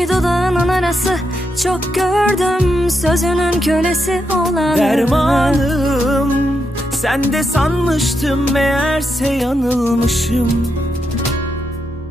iki dudağının arası Çok gördüm sözünün kölesi olan Dermanım Sen de sanmıştım meğerse yanılmışım.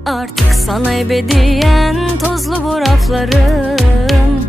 Artık sana ebediyen tozlu bu raflarım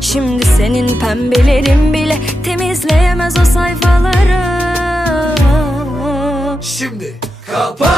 Şimdi senin pembelerin bile temizleyemez o sayfaları Şimdi kapandı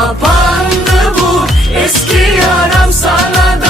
Kapandı bu. Eski yaram sana dayan